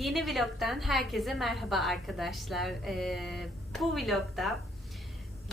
Yeni vlogdan herkese merhaba arkadaşlar. Ee, bu vlogda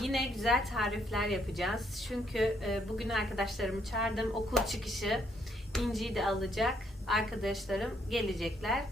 yine güzel tarifler yapacağız. Çünkü e, bugün arkadaşlarımı çağırdım. Okul çıkışı İnci'yi de alacak. Arkadaşlarım gelecekler.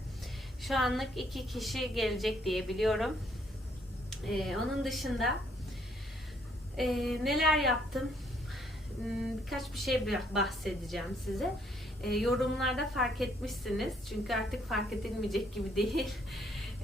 Şu anlık iki kişi gelecek diye biliyorum. Ee, onun dışında e, neler yaptım? Hmm, Birkaç bir şey bahsedeceğim size. E, yorumlarda fark etmişsiniz. Çünkü artık fark edilmeyecek gibi değil.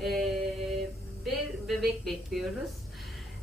E, bir bebek bekliyoruz.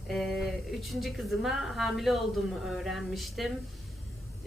E, üçüncü kızıma hamile olduğumu öğrenmiştim.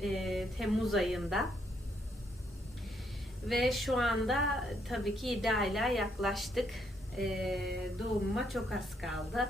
E, Temmuz ayında. Ve şu anda tabii ki 7 aylığa yaklaştık. E, doğumuma çok az kaldı.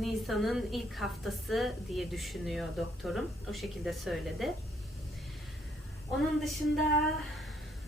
Nisan'ın ilk haftası diye düşünüyor doktorum. O şekilde söyledi. Onun dışında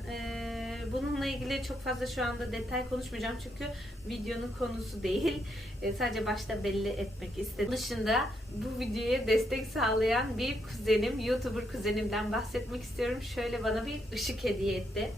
e, bununla ilgili çok fazla şu anda detay konuşmayacağım çünkü videonun konusu değil. E, sadece başta belli etmek istedim. Dışında bu videoya destek sağlayan bir kuzenim, YouTuber kuzenimden bahsetmek istiyorum. Şöyle bana bir ışık hediye etti.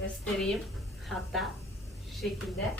Göstereyim. Hatta şu şekilde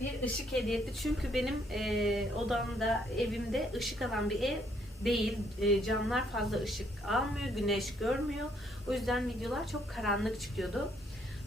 bir ışık hediye etti. Çünkü benim e, odamda, evimde ışık alan bir ev değil. E, camlar fazla ışık almıyor, güneş görmüyor. O yüzden videolar çok karanlık çıkıyordu.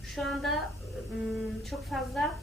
Şu anda m, çok fazla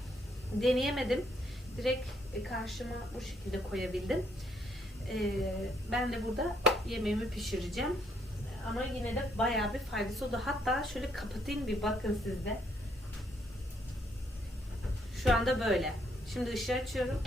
deneyemedim. Direkt e, karşıma bu şekilde koyabildim. E, ben de burada yemeğimi pişireceğim. Ama yine de bayağı bir faydası oldu. Hatta şöyle kapatayım bir bakın sizde. Şu anda böyle. Şimdi ışığı açıyorum.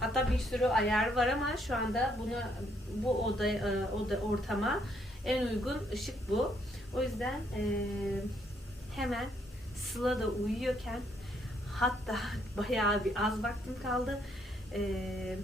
Hatta bir sürü ayar var ama şu anda bunu bu oda, e, oda ortama en uygun ışık bu. O yüzden e, hemen Sıla da uyuyorken hatta bayağı bir az vaktim kaldı. E,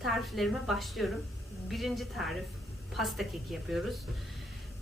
tariflerime başlıyorum. Birinci tarif pasta keki yapıyoruz.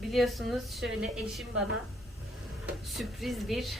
Biliyorsunuz şöyle eşim bana sürpriz bir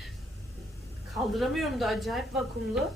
kaldıramıyorum da acayip vakumlu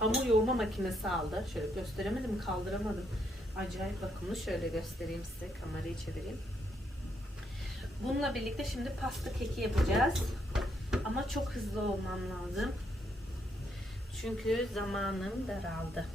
hamur yoğurma makinesi aldı. Şöyle gösteremedim, kaldıramadım. Acayip vakumlu. Şöyle göstereyim size. Kamerayı çevireyim. Bununla birlikte şimdi pasta keki yapacağız. Ama çok hızlı olmam lazım. Çünkü zamanım daraldı.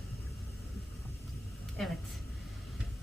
Evet.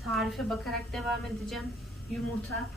Tarife bakarak devam edeceğim. Yumurta.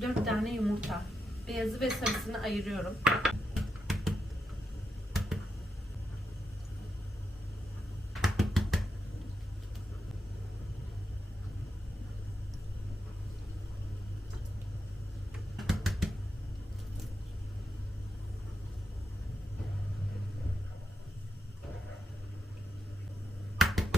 4 tane yumurta. Beyazı ve sarısını ayırıyorum.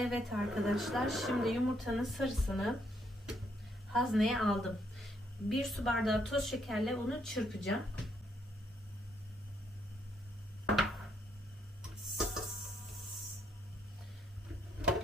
Evet arkadaşlar şimdi yumurtanın sarısını hazneye aldım. Bir su bardağı toz şekerle onu çırpacağım.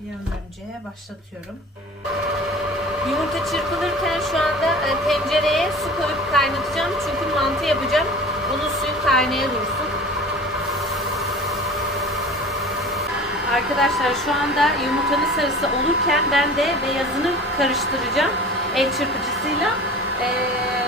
Bir an önce başlatıyorum. Yumurta çırpılırken şu anda e, tencereye su koyup kaynatacağım. Çünkü mantı yapacağım. Onun suyu kaynaya dursun. Arkadaşlar şu anda yumurtanın sarısı olurken ben de beyazını karıştıracağım el çırpıcısıyla. Ee,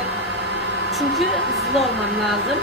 çünkü hızlı olmam lazım.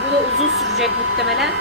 Bu da uzun sürecek muhtemelen.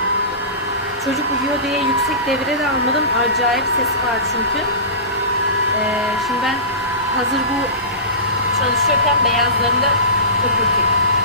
Çocuk uyuyor diye yüksek devre de almadım. Acayip ses var çünkü. Ee, şimdi ben hazır bu çalışıyorken beyazlarını da köpürteyim.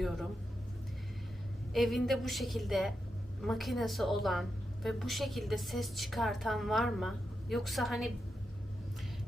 Rica ediyorum. Evinde bu şekilde makinesi olan ve bu şekilde ses çıkartan var mı? Yoksa hani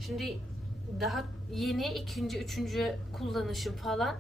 şimdi daha yeni ikinci, üçüncü kullanışım falan.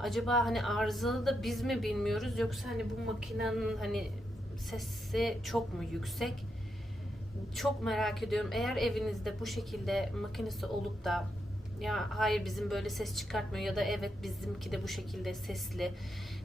Acaba hani arızalı da biz mi bilmiyoruz yoksa hani bu makinenin hani sesi çok mu yüksek? Çok merak ediyorum. Eğer evinizde bu şekilde makinesi olup da ya hayır bizim böyle ses çıkartmıyor ya da evet bizimki de bu şekilde sesli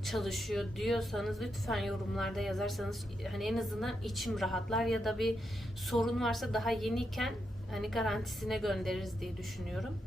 çalışıyor diyorsanız lütfen yorumlarda yazarsanız hani en azından içim rahatlar ya da bir sorun varsa daha yeniyken hani garantisine göndeririz diye düşünüyorum.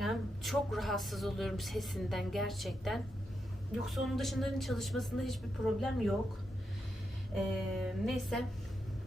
Yani çok rahatsız oluyorum sesinden gerçekten. Yoksa onun dışında hani çalışmasında hiçbir problem yok. Ee, neyse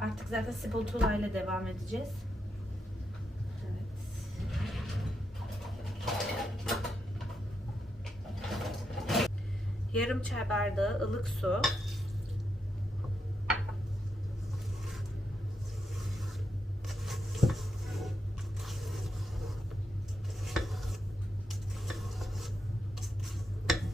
artık zaten Spoltola ile devam edeceğiz. Evet. Yarım çay bardağı ılık su.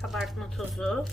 Kabartma tozu,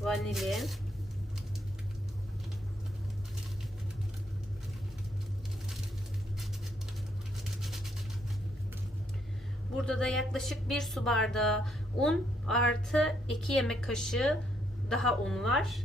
vanilin, Burada da yaklaşık bir su bardağı un artı 2 yemek kaşığı daha un var.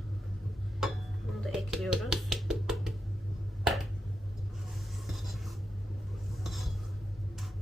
Bunu da ekliyoruz.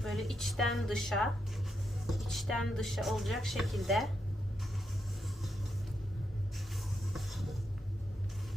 Böyle içten dışa içten dışa olacak şekilde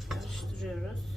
karıştırıyoruz.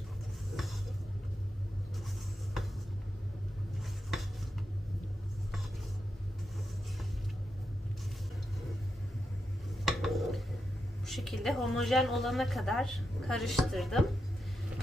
Bu şekilde homojen olana kadar karıştırdım.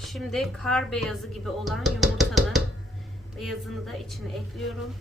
Şimdi kar beyazı gibi olan yumurtanın beyazını da içine ekliyorum.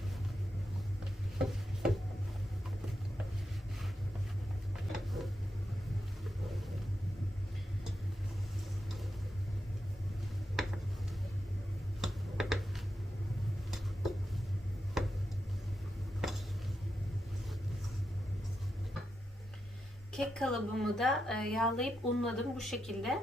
Kek kalıbımı da e, yağlayıp unladım bu şekilde.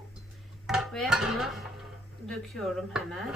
Ve bunu döküyorum hemen.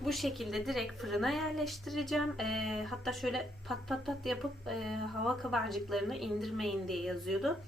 Bu şekilde direkt fırına yerleştireceğim. E, hatta şöyle pat pat pat yapıp e, hava kabarcıklarını indirmeyin diye yazıyordu.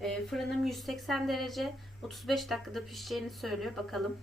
E, fırınım 180 derece 35 dakikada pişeceğini söylüyor. Bakalım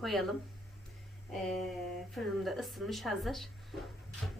koyalım. E, fırınım da ısınmış hazır.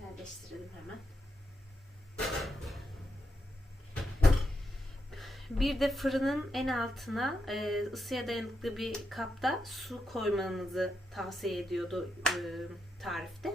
Yerleştirelim hemen. Bir de fırının en altına e, ısıya dayanıklı bir kapta su koymanızı tavsiye ediyordu e, tarifte.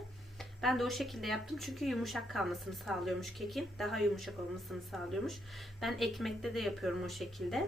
Ben de o şekilde yaptım çünkü yumuşak kalmasını sağlıyormuş kekin. Daha yumuşak olmasını sağlıyormuş. Ben ekmekte de yapıyorum o şekilde.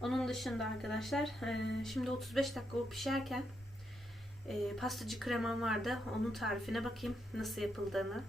Onun dışında arkadaşlar e, şimdi 35 dakika o pişerken e, pastacı kremam vardı. Onun tarifine bakayım nasıl yapıldığını.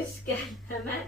Uyanmış? Gel hemen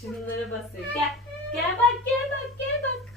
şunlara basıyor. Gel. Gel bak gel bak gel bak.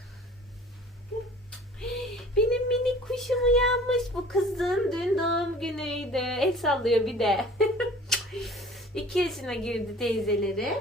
Benim minik kuşum uyanmış. Bu kızın dün doğum günüydü. El sallıyor bir de. İki yaşına girdi teyzeleri.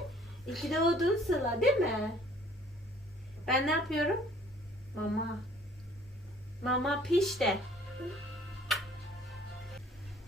İki doğdun Sıla değil mi? Ben ne yapıyorum? Mama. Mama piş.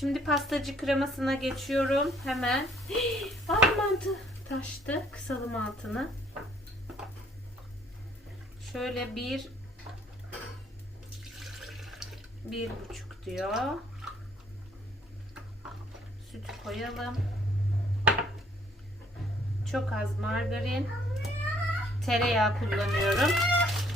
Şimdi pastacı kremasına geçiyorum. Hemen. Ay mantı taştı. Kısalım altını. Şöyle bir bir buçuk diyor. Süt koyalım. Çok az margarin. Tereyağı kullanıyorum.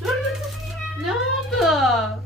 Dur. Ne oldu?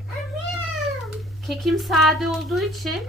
Kekim sade olduğu için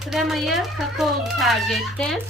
Kremayı kakaolu tercih ettim.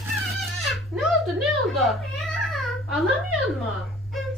Ne oldu? Ne oldu? Alamıyor mu?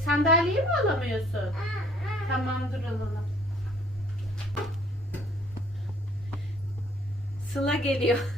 Sandalyeyi mi alamıyorsun? Tamam dur alalım. Sıla geliyor.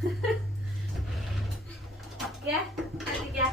gel. Hadi gel.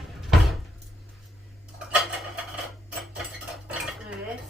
Evet.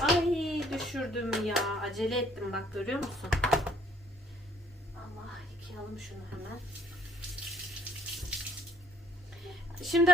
Ay düşürdüm ya. Acele ettim bak görüyor musun? Allah yıkayalım şunu hemen. Şimdi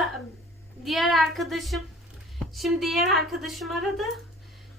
diğer arkadaşım şimdi diğer arkadaşım aradı.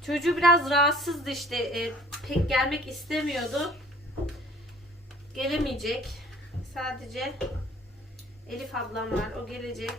Çocuğu biraz rahatsızdı işte e, pek gelmek istemiyordu. Gelemeyecek. Sadece Elif ablam var. O gelecek.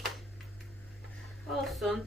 Olsun.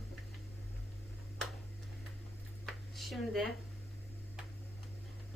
Şimdi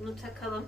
bunu takalım.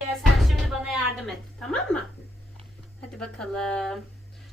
Ya sen şimdi bana yardım et. Tamam mı? Hadi bakalım.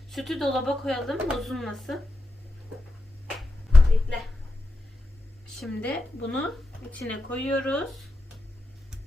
Sütü dolaba koyalım bozulmasın. Bekle. Şimdi bunu içine koyuyoruz.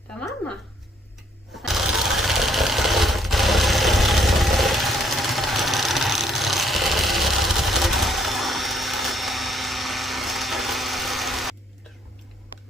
Tamam mı?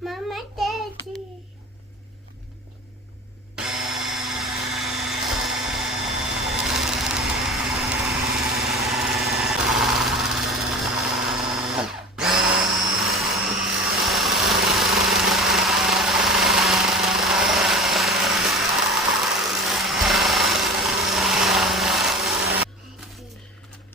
Mama daddy.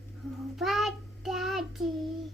Mama daddy.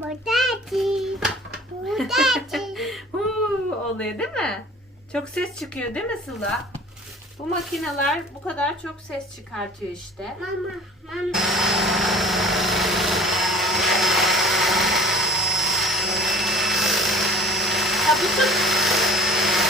Daddy. Huu, oluyor değil mi? Çok ses çıkıyor değil mi Sıla? Bu makineler bu kadar çok ses çıkartıyor işte. Mama, mama. Ha bu tut.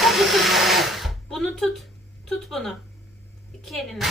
Ha bu tut. Bunu tut. Tut bunu. İki elinle.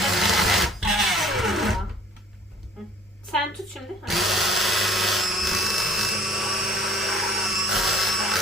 Sen tut şimdi. Hadi.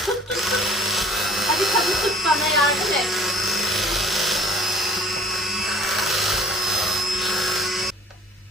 Tut tut tut. Hadi kabı tut bana yardım et.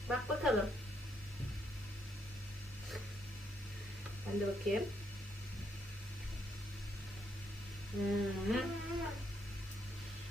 Bak bakalım. Ben de bakayım. Hmm.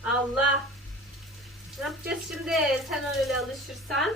Allah. Ne yapacağız şimdi sen öyle alışırsan?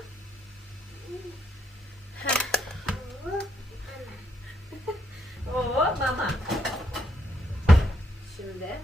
Oo mama. Şimdi.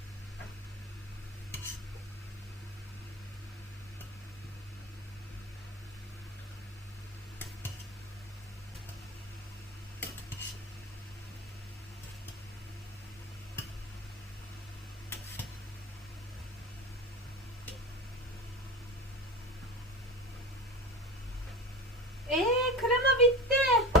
Ee krema bitti.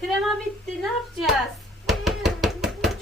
Krema bitti. Ne yapacağız?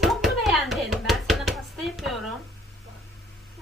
Çok mu beğendin? Ben sana pasta yapıyorum.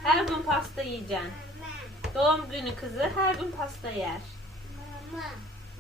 Her gün yiyeceksin. Doğum günü kızı her gün pasta yer. Mama.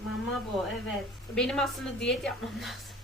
Mama bu evet. Benim aslında diyet yapmam lazım.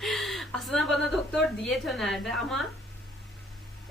aslında bana doktor diyet önerdi ama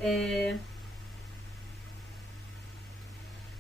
eee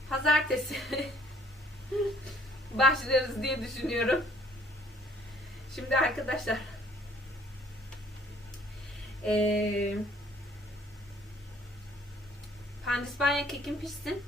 pazartesi başlarız diye düşünüyorum. Şimdi arkadaşlar eee pandispanya kekim pişsin.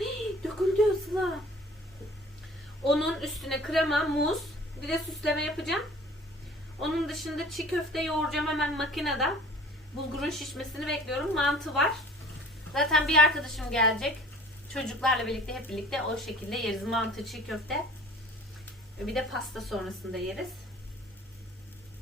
Hii, Döküldü Sıla. Onun üstüne krema, muz, bir de süsleme yapacağım. Onun dışında çiğ köfte yoğuracağım hemen makinede. Bulgurun şişmesini bekliyorum. Mantı var. Zaten bir arkadaşım gelecek. Çocuklarla birlikte hep birlikte o şekilde yeriz. Mantı, çiğ köfte. Bir de pasta sonrasında yeriz.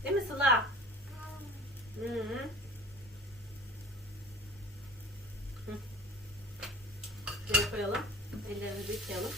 Değil mi Sıla? Hı -hı. Hı. Şuraya koyalım. Ellerimizi yıkayalım.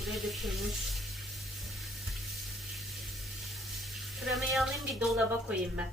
Buraya dökülmüş. Kremayı alayım bir dolaba koyayım ben.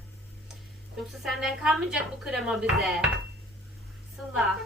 Yoksa senden kalmayacak bu krema bize. Sıla.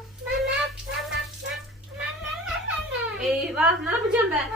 Eyvah ne yapacağım ben?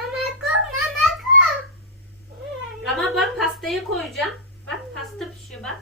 Ama bak pastayı koyacağım. Bak pasta pişiyor bak.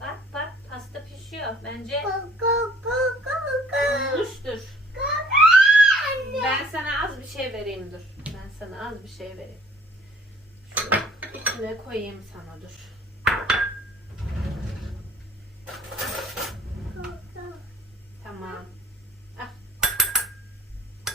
Bak bak Pişiyor. Bence anne. Ben sana az bir şey vereyim dur. Ben sana az bir şey vereyim. Şu içine koyayım sana dur. Go, go. Tamam. Ah.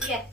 Ye.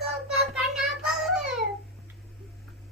Go bakana go.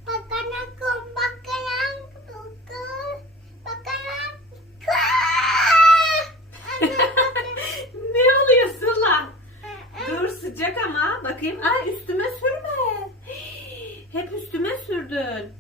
Bakana go bakana go go. Bakana go. Anne bakana. ne oluyor Sıla? Dur sıcak ama. Bakayım. Ay üstüme sürme. Hep üstüme sürdün.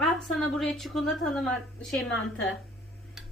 Al sana buraya çikolatalı ma- şey mantı.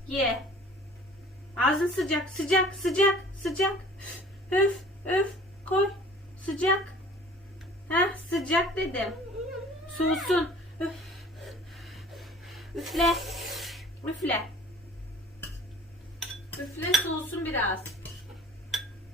Ye. Ağzın sıcak, sıcak, sıcak, sıcak. Öf, öf, koy. Sıcak. Heh, sıcak dedim. Soğusun. Üf. Üfle. Üfle. Üfle soğusun biraz.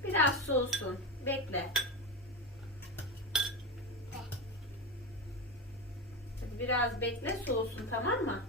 Biraz soğusun. Bekle. Hadi Biraz bekle soğusun tamam mı?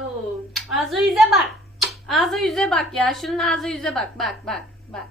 Oo, ağzı yüze bak. Ağzı yüze bak ya. Şunun ağzı yüze bak. Bak bak bak.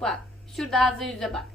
Bak. Şurada ağzı yüze bak.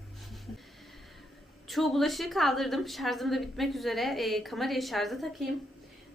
Çoğu bulaşığı kaldırdım. Şarjım da bitmek üzere. Ee, kamerayı şarja takayım.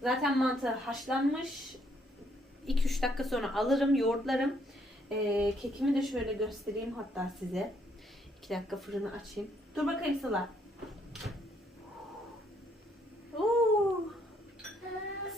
Zaten mantı haşlanmış. 2-3 dakika sonra alırım, yoğurtlarım. Ee, kekimi de şöyle göstereyim hatta size. 2 dakika fırını açayım. Dur bakayım Sıla. Oo,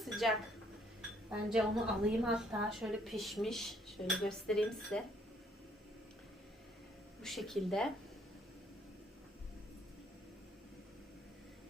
sıcak. Bence onu alayım hatta. Şöyle pişmiş. Şöyle göstereyim size. Bu şekilde.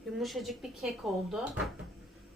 Yumuşacık bir kek oldu.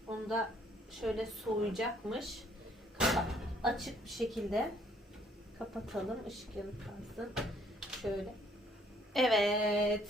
Onu da şöyle soğuyacakmış. Kapa- açık bir şekilde kapatalım. Işık yanıp kalsın. Şöyle. Evet.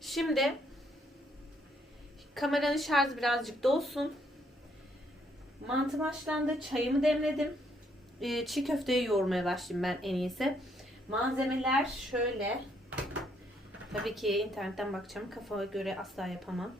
Şimdi kameranın şarjı birazcık dolsun. Mantı başlandı. Çayımı demledim. Ee, çiğ köfteyi yoğurmaya başlayayım ben en iyisi. Malzemeler şöyle. Tabii ki internetten bakacağım. Kafama göre asla yapamam.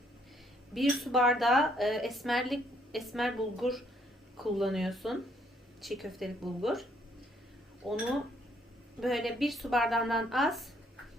Bir su bardağı e, esmerlik esmer bulgur kullanıyorsun. Çiğ köftelik bulgur. Onu böyle bir su bardağından az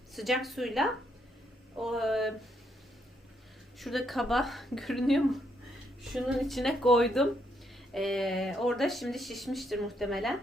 sıcak suyla o e, şurada kaba görünüyor mu? Şunun içine koydum. E, orada şimdi şişmiştir muhtemelen.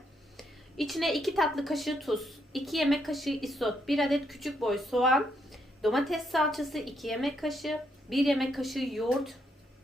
İçine 2 tatlı kaşığı tuz, 2 yemek kaşığı isot, 1 adet küçük boy soğan, domates salçası 2 yemek kaşığı, 1 yemek kaşığı yoğurt.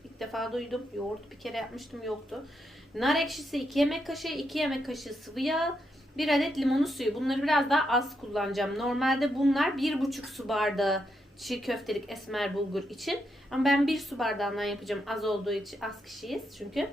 İlk defa duydum. Yoğurt bir kere yapmıştım yoktu. Nar ekşisi 2 yemek kaşığı, 2 yemek kaşığı sıvı yağ, 1 adet limonu suyu. Bunları biraz daha az kullanacağım. Normalde bunlar 1,5 su bardağı çiğ köftelik esmer bulgur için. Ama ben 1 su bardağından yapacağım. Az olduğu için az kişiyiz çünkü.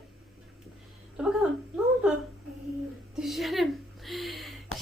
Dur bakalım. Ne oldu? Düşerim.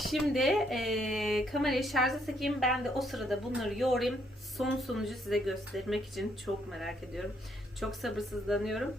Şimdi eee kamerayı şarja takayım. Ben de o sırada bunları yoğurayım. Son sonucu size göstermek için çok merak ediyorum. Çok sabırsızlanıyorum.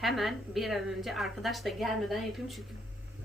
Hemen bir an önce arkadaş da gelmeden yapayım çünkü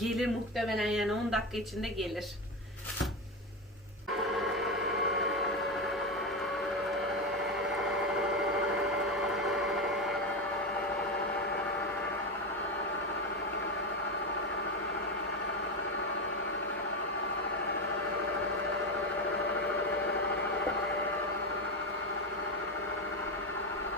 gelir muhtemelen yani 10 dakika içinde gelir.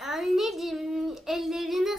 Anneciğim ellerine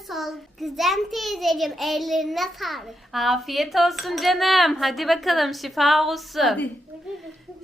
Güzel teyzeciğim ellerine sağlık. Afiyet olsun canım. Hadi bakalım şifa olsun.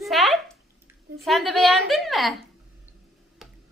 Sen? Sen de beğendin mi?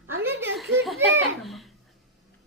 Anne döküldü.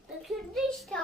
döküldü işte.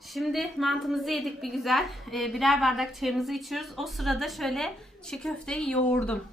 Şimdi mantımızı yedik bir güzel. Ee, birer bardak çayımızı içiyoruz. O sırada şöyle çiğ köfteyi yoğurdum.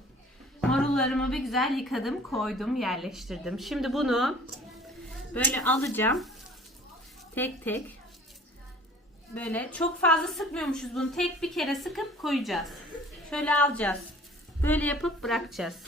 Marullarımı bir güzel yıkadım, koydum, yerleştirdim. Şimdi bunu böyle alacağım. Tek tek. Böyle çok fazla sıkmıyormuşuz bunu. Tek bir kere sıkıp koyacağız. Şöyle alacağız. Böyle yapıp bırakacağız.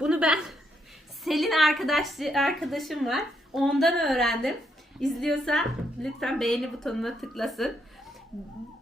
Bunu ben Selin arkadaşı, arkadaşım var. Ondan öğrendim. İzliyorsa lütfen beğeni butonuna tıklasın.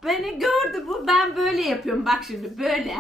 Beni gördü bu. Ben böyle yapıyorum. Bak şimdi böyle.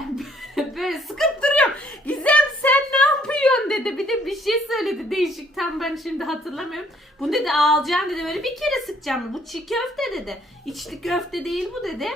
böyle sıkıp duruyorum. Gizem sen ne yapıyorsun dedi. Bir de bir şey söyledi değişik. Tam ben şimdi hatırlamıyorum. Bunu dedi alacağım dedi. Böyle bir kere sıkacağım. Bu çiğ köfte dedi. İçli köfte değil bu dedi.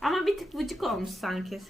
Ama bir tık vıcık olmuş sanki.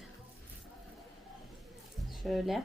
Şöyle.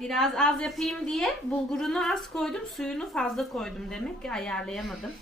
Biraz az yapayım diye bulgurunu az koydum, suyunu fazla koydum demek ki ayarlayamadım.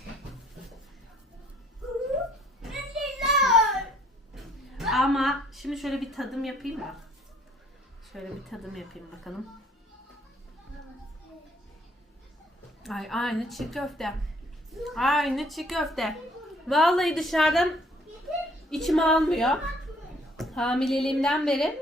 Ama şimdi şöyle bir tadım yapayım da. Şöyle bir tadım yapayım bakalım. Ay aynı çiğ köfte. Aynı çiğ köfte. Vallahi dışarıdan içime almıyor. Hamileliğimden beri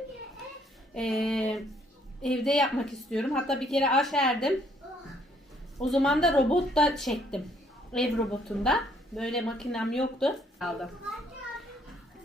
eee, evde yapmak istiyorum. Hatta bir kere aşerdim. O zaman da robot da çektim. Ev robotunda. Böyle makinem yoktu. Aldım.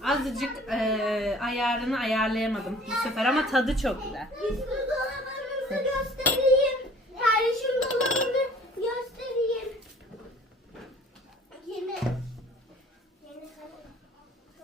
Azıcık eee, ayarını ayarlayamadım bu sefer ama tadı çok güzel. Üstü dolabımızı göstereyim. Kardeşim dolabını göstereyim. Yeni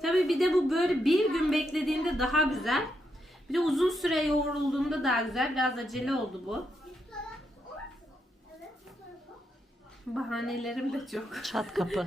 Tabii bir de bu böyle bir gün beklediğinde daha güzel. Bir de uzun süre yoğrulduğunda daha güzel. Biraz acele oldu bu. Bahanelerim de çok. Çat kapı.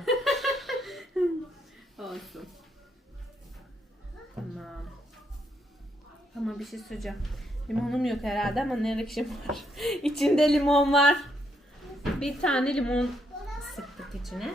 Olsun. Tamam. Ama bir şey söyleyeceğim. Limonum yok herhalde ama ne ekşim var. İçinde limon var. Bir tane limon sıktık içine.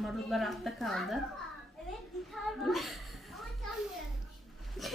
Marullar altta kaldı.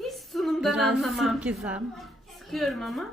Hiç sunumdan Biraz anlamam. gizem. Sıkıyorum ama.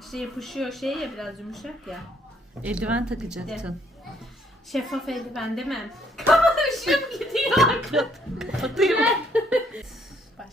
İşte yapışıyor şey ya biraz yumuşak ya. Eldiven takacaktın. Şeffaf eldiven değil mi? Kamera ışığım gidiyor. Kapatayım. Baş.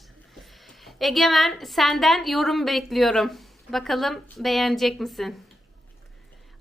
Egemen senden yorum bekliyorum. Bakalım beğenecek misin?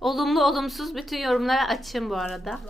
Olumlu olumsuz bütün yorumlara açın bu arada.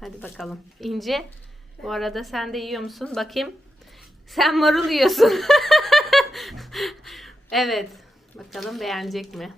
Hadi bakalım. İnce. Bu arada sen de yiyor musun? Bakayım. Sen marul yiyorsun. evet. Bakalım beğenecek mi?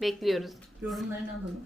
Bekliyoruz. Yorumlarını alalım.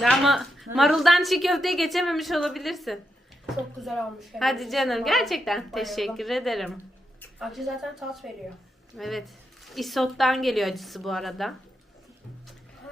Ya Ama maruldan çiğ köfteye geçememiş olabilirsin. Çok güzel olmuş. Hadi canım gerçekten Bayıldım. teşekkür ederim. Acı zaten tat veriyor. Evet. Isot'tan geliyor acısı bu arada.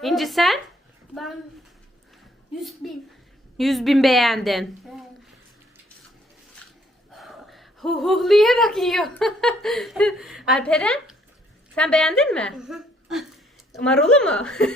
İnci sen? Ben 100 bin. 100 bin beğendin. Huhuhlayarak yiyor. Alperen? Sen beğendin mi? Marulu mu?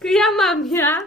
Kıyamam ya.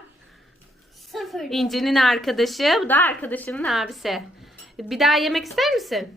Sıfır. İnci'nin arkadaşı, bu da arkadaşının abisi. Bir daha yemek ister misin?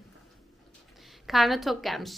Karnı tok gelmiş.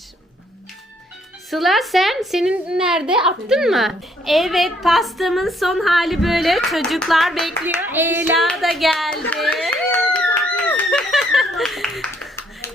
Sıla sen, senin nerede? Attın mı? Evet, pastamın son hali böyle. Çocuklar bekliyor. Ela da geldi.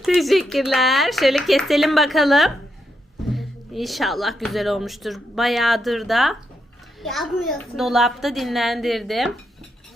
Teşekkürler. Şöyle keselim bakalım. İnşallah güzel olmuştur. Bayağıdır da Yapmıyorsun. dolapta dinlendirdim.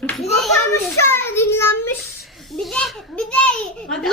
Bir de yanmış. Şöyle dinlenmiş. Bir de bir de yanmıyor.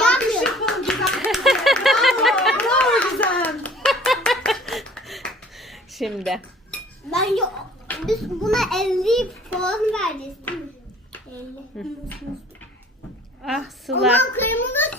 Şimdi. Bence biz buna 50 puan vereceğiz değil mi? 50. Ah Sıla. Ulan kırmızı.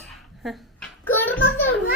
kırmızı.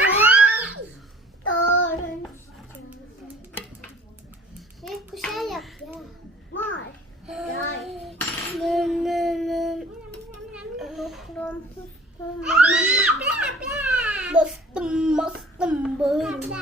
Doğru. Bir kuşa yap ya. Yay. Bastım bastım bağırma.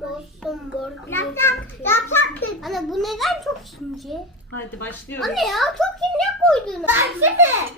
Bastım yapsak. Anne bu neden çok ince? Hadi başlıyoruz. Anne ya çok ince koydun. Versene.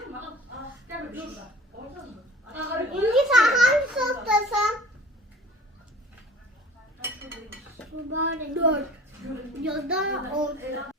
İnci sen hangi sostasın? Mübarek. Dört. Ya.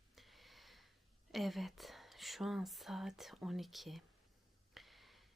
Evet, şu an saat 12.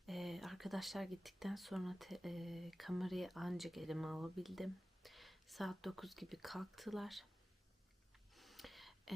Ee, arkadaşlar gittikten sonra te- e, kamerayı ancak elime alabildim. Saat 9 gibi kalktılar. Ee,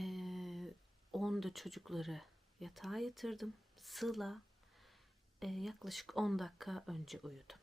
10'da çocukları yatağa yatırdım. Sıla e, yaklaşık 10 dakika önce uyudum.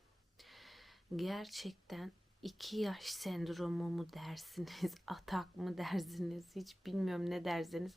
Gerçekten iki yaş sendromu mu dersiniz, atak mı dersiniz, hiç bilmiyorum ne dersiniz.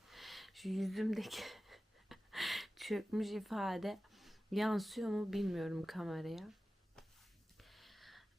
Şu yüzümdeki çökmüş ifade yansıyor mu bilmiyorum kameraya.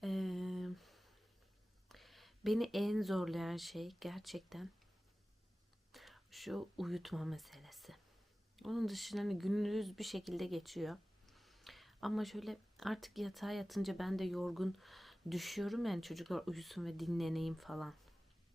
Ee, beni en zorlayan şey gerçekten şu uyutma meselesi. Onun dışında hani gündüz bir şekilde geçiyor. Ama şöyle artık yatağa yatınca ben de yorgun düşüyorum yani çocuklar uyusun ve dinleneyim falan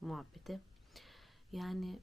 muhabbeti. Yani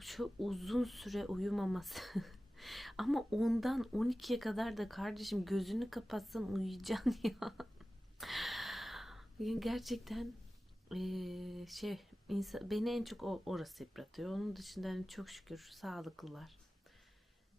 şu uzun süre uyumaması ama ondan 12'ye kadar da kardeşim gözünü kapatsan uyuyacaksın ya. Gerçekten eee, şey insan, beni en çok orası yıpratıyor. Onun dışında hani çok şükür sağlıklılar.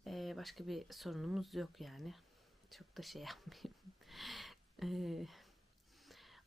Eee, başka bir sorunumuz yok yani. Çok da şey yapmayayım. Eee,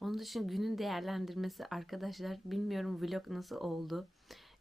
onun dışında günün değerlendirmesi arkadaşlar bilmiyorum vlog nasıl oldu.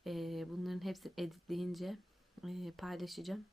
Eee, bunların hepsini editleyince eee, paylaşacağım.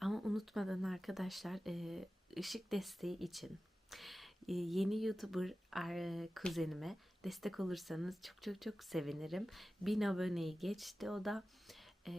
Ama unutmadan arkadaşlar eee, ışık desteği için e, yeni YouTuber kuzenime destek olursanız çok çok çok sevinirim. 1000 aboneyi geçti o da. E,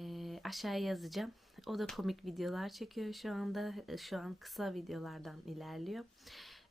aşağıya yazacağım. O da komik videolar çekiyor şu anda. E, Şu an kısa videolardan ilerliyor.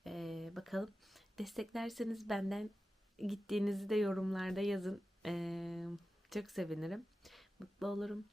E, bakalım desteklerseniz benden gittiğinizi de yorumlarda yazın. E, çok sevinirim. Mutlu olurum.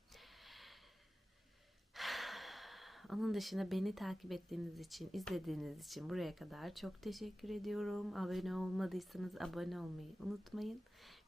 Onun dışında beni takip ettiğiniz için, izlediğiniz için buraya kadar çok teşekkür ediyorum. Abone olmadıysanız abone olmayı unutmayın.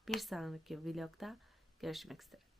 Bir sonraki vlogda görüşmek üzere.